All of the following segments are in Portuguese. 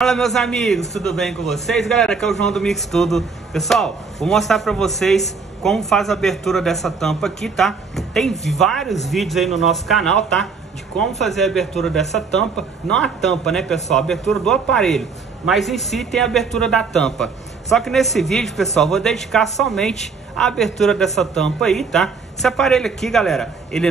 Fala meus amigos, tudo bem com vocês? Galera, aqui é o João do Mix Tudo. Pessoal, vou mostrar para vocês como faz a abertura dessa tampa aqui, tá? Tem vários vídeos aí no nosso canal, tá? De como fazer a abertura dessa tampa. Não a tampa, né, pessoal? A abertura do aparelho. Mas em si tem a abertura da tampa. Só que nesse vídeo, pessoal, vou dedicar somente a abertura dessa tampa aí, tá? Esse aparelho aqui, galera, ele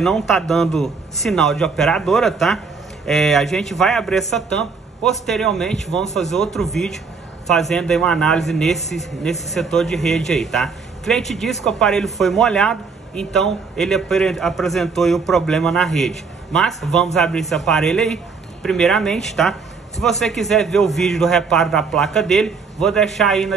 não tá dando sinal de operadora, tá? É, a gente vai abrir essa tampa Posteriormente, vamos fazer outro vídeo fazendo uma análise nesse, nesse setor de rede aí, tá? O cliente disse que o aparelho foi molhado, então ele apresentou o problema na rede. Mas vamos abrir esse aparelho aí, primeiramente, tá? Se você quiser ver o vídeo do reparo da placa dele, vou deixar aí na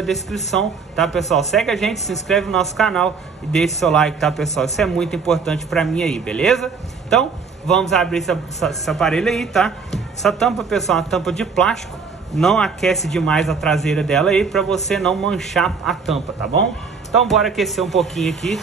descrição, tá pessoal? Segue a gente, se inscreve no nosso canal e deixe seu like, tá pessoal? Isso é muito importante para mim aí, beleza? Então, vamos abrir esse, esse aparelho aí, tá? Essa tampa, pessoal, é uma tampa de plástico. Não aquece demais a traseira dela aí para você não manchar a tampa, tá bom? Então bora aquecer um pouquinho aqui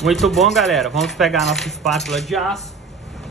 Muito bom, galera. Vamos pegar nossa espátula de aço,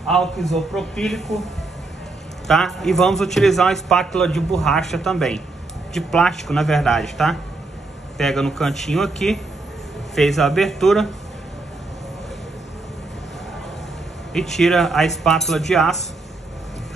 álcool isopropílico, tá? E vamos utilizar uma espátula de borracha também, de plástico, na verdade, tá? Pega no cantinho aqui, fez a abertura e tira a espátula de aço,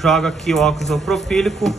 joga aqui o álcool isopropílico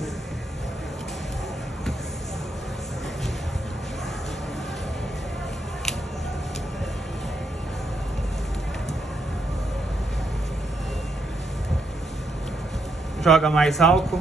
joga mais álcool.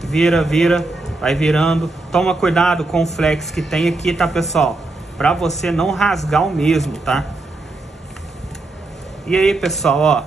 Vira, vira, vai virando. Toma cuidado com o flex que tem aqui, tá, pessoal? Pra você não rasgar o mesmo, tá? E aí, pessoal, ó.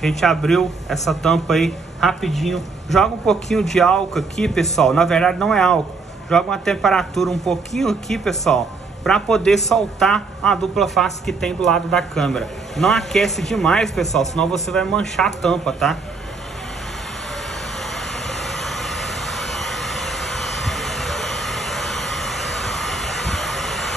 A gente abriu essa tampa aí rapidinho. Joga um pouquinho de álcool aqui, pessoal. Na verdade, não é álcool. Joga uma temperatura um pouquinho aqui, pessoal para poder soltar a dupla face que tem do lado da câmera. Não aquece demais, pessoal, senão você vai manchar a tampa, tá?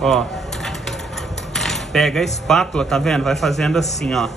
Ó. Pega a espátula, tá vendo? Vai fazendo assim, ó.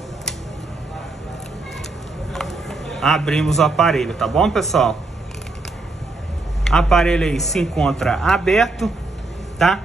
Abrimos o aparelho, tá bom, pessoal? Aparelho aí se encontra aberto, tá?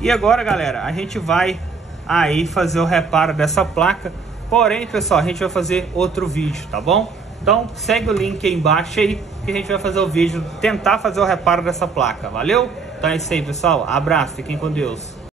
E agora, galera, a gente vai aí fazer o reparo dessa placa. Porém, pessoal, a gente vai fazer outro vídeo, tá bom? Então, segue o link aí embaixo aí que a gente vai fazer o vídeo, tentar fazer o reparo dessa placa, valeu? Então é isso aí, pessoal. Abraço, fiquem com Deus.